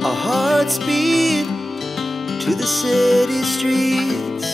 Our hearts beat to the city streets.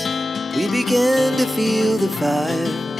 We began to feel the fire.